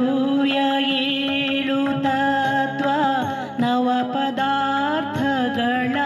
ೂಯ ಏಳು ತತ್ವ ನವ ಪದಾರ್ಥಗಳ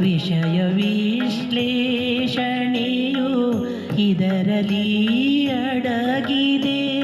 ವಿಷಯ ವಿಶ್ಲೇಷಣೆಯು ಇದರಲ್ಲಿ ಅಡಗಿದೆ.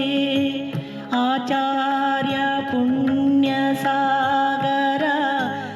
ಆಚಾರ್ಯ ಪುಣ್ಯ ಸಾಗರ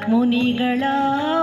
ಮುನಿಗಳ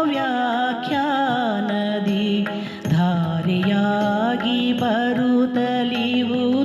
ವ್ಯಾಖ್ಯಾನದಿ ಧಾರೆಯಾಗಿ ಬರುತ್ತಲಿವು.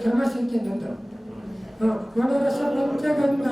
ಕ್ರಮ ಸಂಖ್ಯೆ ನಂತರ ವನರಸ ಪಂಚಗಂಧ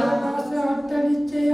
ಗೋಪಾಸ ಹಟ್ಟ ನಿಶ್ಚಯ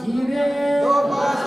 ಜೀವೇ ಸಂತಿಯ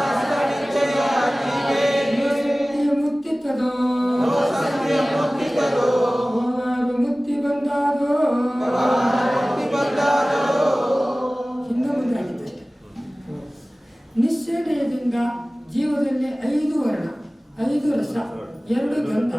ಎರಡು ಗಂಧ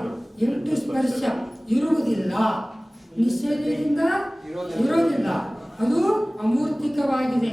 ಎಂಟು ಸ್ಪರ್ಶ, ಇರುವುದಿಲ್ಲ. ನಿಷೇಧದಿಂದ ಇರೋದಿಲ್ಲ ಅದು ಅಮೂರ್ತಿಕವಾಗಿದೆ.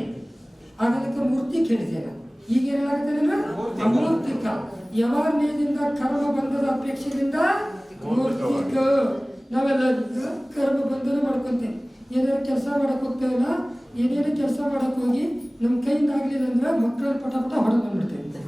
ಅದಕ್ಕೆ ಮೂರ್ತಿ ಕೇಳಿದ್ದೇನೆ. ಈಗ ಏನಾಗುತ್ತೆ ಅಮೂರ್ತಿಕ. ಯಾವಾಗದಿಂದ ಕರ್ಮ ಬಂಧದ ಅಪೇಕ್ಷೆಯಿಂದ ಮೂರ್ತಿಕ ನಾವೆಲ್ಲ ಕರ್ಮ ಬಂಧನ ಮಾಡ್ಕೊಂತೇವೆ. ಏನಾದ್ರು ಕೆಲಸ ಮಾಡಕ್ ಹೋಗ್ತೇವಲ್ಲ, ಏನೇನು ಕೆಲಸ ಮಾಡಕ್ ಹೋಗಿ ನಮ್ಮ ಕೈಯಿಂದ ಆಗ್ಲಿಲ್ಲ ಅಂದ್ರೆ ಮಕ್ಕಳ ಪಟ ಪಟ ಹೊಡೆದು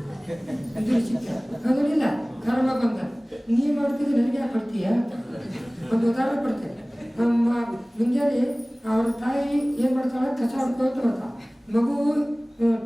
ಅದನ್ನಿಲ್ಲ ಕರ್ಮ ಬಂದ. ನೀ ಮಾಡ್ತಿದ್ರೆ ನನಗೆ ಯಾಕೆ ಕೊಡ್ತೀಯ ಒಂದು ಉದಾಹರಣೆ ಕೊಡ್ತೇನೆ ನಮ್ಮ ಮುಂಜಾನೆ ಅವ್ರ ತಾಯಿ ಏನ್ ಮಾಡ್ತಾಳೆ? ಕಸ ಹೊಡ್ಕೊತ ಬರ್ತಾಳ. ಮಗು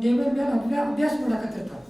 ಟೇಬಲ್ ಮೇಲೆ ಅಭ್ಯಾ, ಅಭ್ಯಾಸ ಮಾಡಕತ್ತಿರ್ತಾಳ.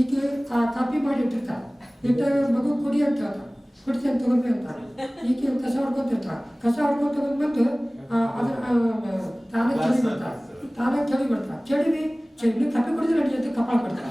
ಈಕೆ ಆ ಕಾಪಿ ಮಾಡಿ ಇಟ್ಟಿರ್ತಾಳ. ಇಟ್ಟ ಮಗು ಕುಡಿ ಅಂತ ಹೇಳ್ತಾಳ. ತಗೊಂಡ್ಬಿ ಅಂತ ಈಕೆ ಕಸ ಹೊಡ್ಕೊತಿರ್ತಾಳ. ಕಸ ಹೊಡ್ಕೊತ ತಗೊಂಡ್ಬಂದು ಅದ್ರ ತಾನೇ ಚಳಿ ಬರ್ತಾಳ ತಾನೇ ಚಳಿ ಬರ್ತಾಳ ಚಳಿವಿ ಚಳಿ ಕಾಪಿ ಕುಡಿದ್ರೆ ಅಡಿ ಜೊತೆ ಕಪಾಳ ಕೊಡ್ತಾಳ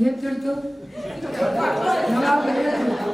ಏನ್ ತಿಳಿತು ಯಾವಾಗ ಹೇಳ್ತು?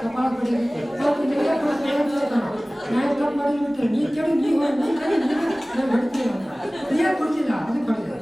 ಕಪಾಳ ಕೊಡಿರಿ ಹೋಗಿ ನಿನಗೆ ಕೊಡ್ತೀನಿ ಅಂತ ಹೇಳ್ತಾನೆ. ನಾನು ತಪ್ಪು ಮಾಡಿದ್ಬಿಟ್ಟೆ ನೀ ಕೇಳಿ ನೀ ಹೋಗಿ ನೀ ಕೇಳಿ ನೀ ನಾನು ಹೊಡಿತೀನಿ ಅಂತ ನೀ ಯಾಕೆ ಕೊಡ್ತಿಲ್ಲ ಅದು ಕೊಡಿಲ್ಲ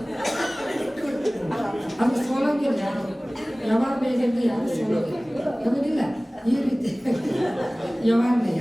ಅದು ಸೋಲಂಗಿಲ್ಲ ಯಾರು ಯಾವಾಗ ಬೇಗಂತ ಯಾರು ಸೋಲೋದಿಲ್ಲ ಅದನ್ನಿಲ್ಲ ಈ ರೀತಿ ಯವಾನ್ಮಯ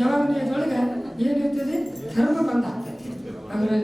ಯವಾನ್ಮಯದೊಳಗೆ ಏನಿರ್ತದೆ ಧರ್ಮ ಬಂದ ಆಗ್ತೈತಿ ಅಂದ್ರೆ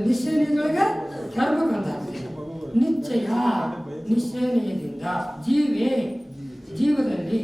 ಧರ್ಮ ಬಂದ ನಿಶ್ಚಯ ನಿಶ್ಚಯದಿಂದ ಜೀವೇ ಜೀವದಲ್ಲಿ.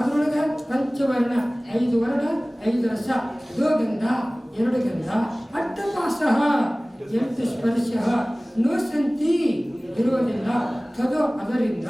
ಅದರೊಳಗೆ ಪಂಚವರ್ಣ, ಐದು ವರ್ಣ, ಐದು ರಸ ದೋ ಗಂಧ ಎರಡು ಗಂಧ ಅಟ್ಟಪಾಸ ಎಂಟು ಸ್ಪರ್ಶ ನೋಸಂತಿ ಇರುವುದಿಲ್ಲ. ತದೋ ಅದರಿಂದ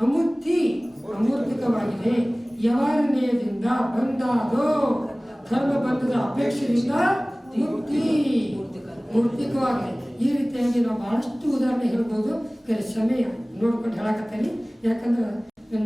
ಅಮೂರ್ತಿ ಅಮೂರ್ತಿಕವಾಗಿದೆ. ಯವರ್ಣಯದಿಂದ ಬಂದಾದೋ ಧರ್ಮ ಬಂಧದ ಅಪೇಕ್ಷೆಯಿಂದ ಮುಕ್ತಿ. ಮೂರ್ತಿಕವಾಗಿದೆ ಈ ರೀತಿಯಾಗಿ ನಾವು ಬಹಳಷ್ಟು ಉದಾಹರಣೆ ಹೇಳ್ಬೋದು. ಕೆಲ ಸಮಯ ನೋಡ್ಕೊಂಡು ಹೇಳಕತ್ತೀನಿ. ಯಾಕಂದ್ರೆ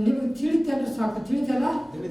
ನಿಮ್ಗೆ ತಿಳಿತಂದ್ರೆ ಸಾಕು. ತಿಳಿತಲ್ಲ?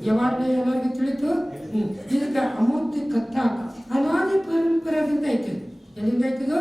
ಯಾವಾಗಲೇ ಎಲ್ಲರಿಗೂ ತಿಳಿತು. ಇದಕ್ಕೆ ಅಮೂರ್ತಿ ಕತ್ತ ಅಂತ ಅನಾದಿ ಪರಂಪರೆಯಿಂದ ಐತಿ ಎಲ್ಲಿಂದ ಐತಿದು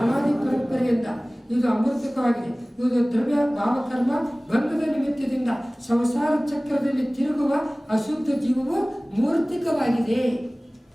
ಅನಾದಿ ಪರಂಪರೆಯಿಂದ. ಇದು ಅಮೃತಕವಾಗಿದೆ ಇದು ದ್ರವ್ಯ ಭಾವಕರ್ಮ ಬಂಧದ ನಿಮಿತ್ತದಿಂದ ಸಂಸಾರ ಚಕ್ರದಲ್ಲಿ ತಿರುಗುವ ಅಶುದ್ಧ ಜೀವವು ಮೂರ್ತಿಕವಾಗಿದೆ.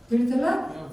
ತಿಳಿತಲ್ಲ?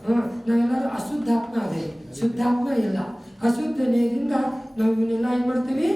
ನಾವೆಲ್ಲರೂ ಅಶುದ್ಧಾತ್ಮ ಅದೇ. ಶುದ್ಧಾತ್ಮ ಇಲ್ಲ. ಅಶುದ್ಧ ನೀರಿಂದ ನಾವು ಇವನ್ನೆಲ್ಲ ಏನು ಮಾಡ್ತೀವಿ?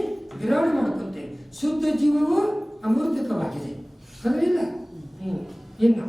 ವಿರೋಧ ಮಾಡ್ಕೊಂತೇವೆ. ಶುದ್ಧ ಜೀವವು ಅಮೃತಕವಾಗಿದೆ ಹ್ಮ್. ಇನ್ನು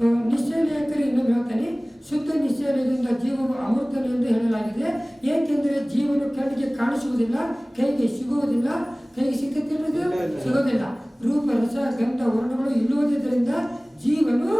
ಆ, ನಿಶ್ಚಯ ಇನ್ನೊಂದು ಹೇಳ್ತಾನೆ. ಶುದ್ಧ ನಿಶ್ಚಯದಿಂದ ಜೀವವು ಅಮೃತನು ಎಂದು ಹೇಳಲಾಗಿದೆ. ಏಕೆಂದರೆ ಜೀವನು ಕಣ್ಣಿಗೆ ಕಾಣಿಸುವುದಿಲ್ಲ ಕೈಗೆ ಸಿಗುವುದಿಲ್ಲ. ಕೈಗೆ ಸಿಕ್ಕುತ್ತಿರುವುದು ಸಿಗೋದಿಲ್ಲ. ರೂಪ ರಸ ಗಂಧ ವರ್ಣಗಳು ಇಲ್ಲುವುದರಿಂದ ಜೀವನು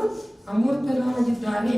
ಅಮೂರ್ತನಾಗಿದ್ದಾನೆ.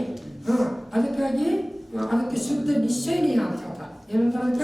ಹ, ಅದಕ್ಕಾಗಿ ಅದಕ್ಕೆ ಶುದ್ಧ ನಿಶ್ಚಯನೀಯ ಅಂತ. ಏನಂತ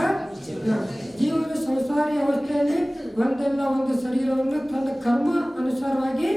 ಜೀವನ ಸಂಸಾರಿ ಅವಸ್ಥೆಯಲ್ಲಿ ಒಂದಲ್ಲ ಒಂದು ಶರೀರವನ್ನು ತನ್ನ ಕರ್ಮ ಅನುಸಾರವಾಗಿ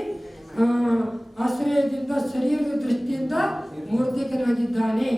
ಆಶ್ರಯದಿಂದ ಶರೀರದ ದೃಷ್ಟಿಯಿಂದ ಮೂರ್ತಿಕನಾಗಿದ್ದಾನೆ.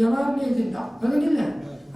ಯಾವಾರನೇದಿಂದ ಅದನ್ನಿಲ್ಲ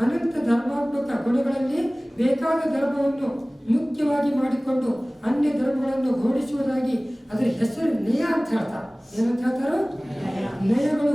ಅನಂತ ಧರ್ಮಾತ್ಮಕ ಗುಣಗಳಲ್ಲಿ ಬೇಕಾದ ಧರ್ಮವನ್ನು ಮುಖ್ಯವಾಗಿ ಮಾಡಿಕೊಂಡು ಅನ್ಯ ಧರ್ಮಗಳನ್ನು ಘೋಷಿಸುವುದಾಗಿ ಅದರ ಹೆಸರು ನಯ ಅಂತ ಹೇಳ್ತಾರೆ. ಏನಂತ ಹೇಳ್ತಾರೋ? ನಯಗಳು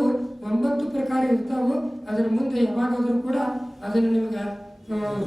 ಒಂಬತ್ತು ಪ್ರಕಾರ ಇರ್ತಾವೋ. ಅದರ ಮುಂದೆ ಯಾವಾಗಾದರೂ ಕೂಡ ಅದನ್ನು ನಿಮಗೆ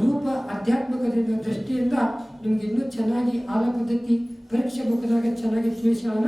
ರೂಪ ಆಧ್ಯಾತ್ಮಿಕದಿಂದ, ದೃಷ್ಟಿಯಿಂದ ನಿಮ್ಗೆ ಇನ್ನೂ ಚೆನ್ನಾಗಿ ಆಲ ಪದ್ಧತಿ ಪರೀಕ್ಷೆ ಮುಖದಾಗ ಚೆನ್ನಾಗಿ ತಿಳಿಸೋಣ.